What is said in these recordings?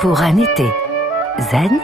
pour un été zen,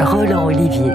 Roland Olivier.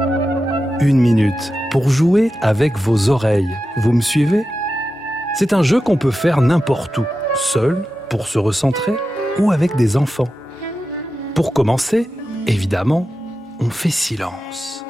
Une minute pour jouer avec vos oreilles. Vous me suivez? C'est un jeu qu'on peut faire n'importe où, seul, pour se recentrer, ou avec des enfants. Pour commencer, évidemment, on fait silence.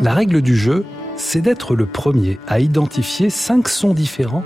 La règle du jeu, c'est d'être le premier à identifier cinq sons différents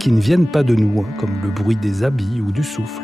qui ne viennent pas de nous, hein, comme le bruit des habits ou du souffle.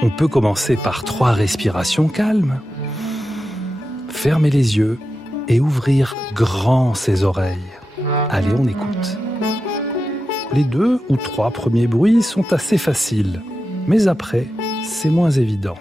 On peut commencer par trois respirations calmes. Fermer les yeux et ouvrir grand ses oreilles. Allez, on écoute. Les deux ou trois premiers bruits sont assez faciles, mais après, c'est moins évident.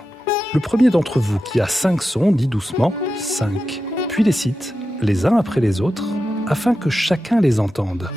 Le premier d'entre vous qui a cinq sons dit doucement 5, puis les cite les uns après les autres afin que chacun les entende.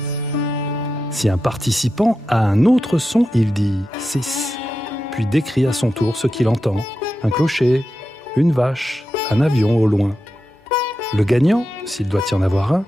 Si un participant a un autre son, il dit 6 puis décrit à son tour ce qu'il entend. Un clocher, une vache, un avion au loin. Le gagnant, s'il doit y en avoir un,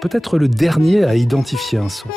peut être le dernier à identifier un son.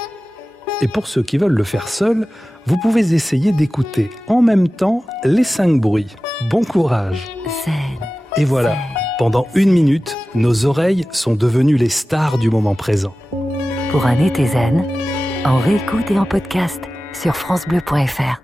Et pour ceux qui veulent le faire seul, vous pouvez essayer d'écouter en même temps les cinq bruits. Bon courage. Et voilà, pendant une minute, nos oreilles sont devenues les stars du moment présent. Pour un été zen, en réécoute et en podcast sur FranceBleu.fr.